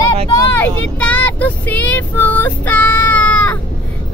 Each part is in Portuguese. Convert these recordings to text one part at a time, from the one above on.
ela vai. Depois de tanto se frustrar,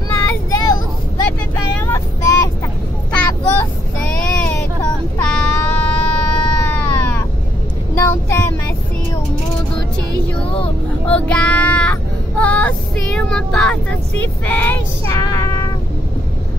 mas Deus vai preparar uma festa pra você cantar. Não temas se o mundo te julgar ou se uma porta se fechar.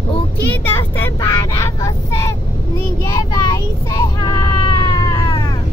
O que Deus tem para você, ninguém vai encerrar.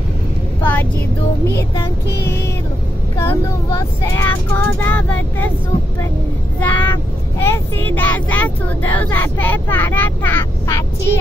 Pode dormir tranquilo, você acordar vai ter surpresa. Esse deserto Deus vai preparar tá, pra ti.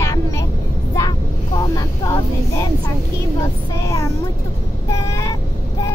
Como a providência que você há muito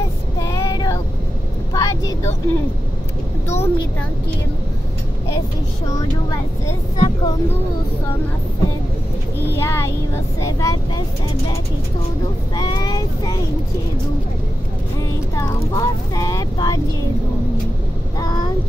espero. Pode du dormir tranquilo. Esse choro vai cessar quando o sol nascer. E aí você vai perceber que pode dormir tranquilo.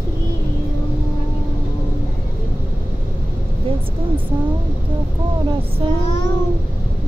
Descansar o teu coração.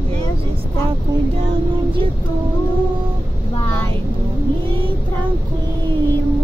Deus está cuidando de tudo. Vai dormir tranquilo.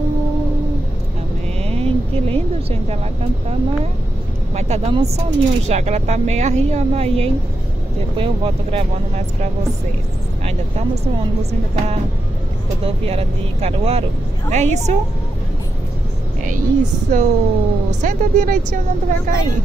Amém. Que lindo, gente, ela cantando, né? Mas tá dando um soninho já, que ela tá meio arriando aí, hein? Depois eu volto gravando mais pra vocês. Ainda estamos no ônibus, ainda tá rodoviária de Caruaru. É isso? É isso. Senta direitinho, não tu vai cair.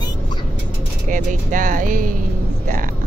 Quer deitar? Eita.